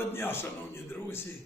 Доброго дня, шановні друзі.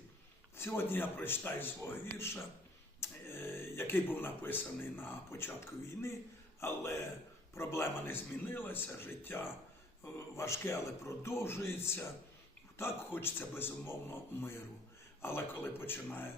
Сьогодні я прочитаю свого вірша, е, який був написаний на початку війни, але проблема не змінилася, життя е, важке, але продовжується. Так хочеться безумовно миру. Але коли починає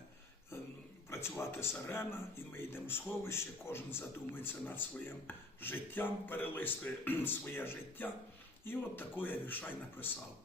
ем, працювати сирена, і ми йдемо в сховище, кожен задумується над своїм життям, перелистує своє життя. І от таке я й написав.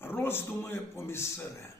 Роздуми поміж сирен.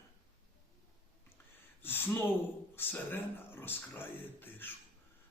Знову сирена розкраює тишу,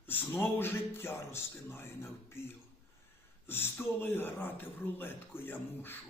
знову життя розтинає навпіл. З грати в рулетку я мушу,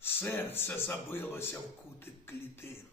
серце забилося в кутик клітин.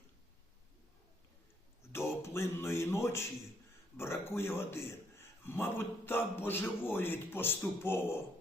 До оплинної ночі бракує годин. Мабуть, так божеволіють поступово.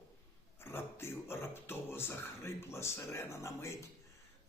Раптово захрипла сирена на мить,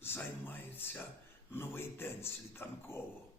займається новий день світанково.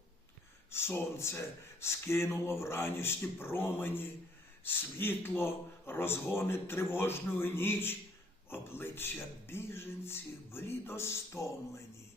Сонце скинуло вранішні промені, світло розгонить тривожну ніч, обличчя біженців блідо стомлені,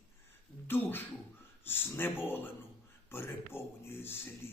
душу знеболену переповнює злість.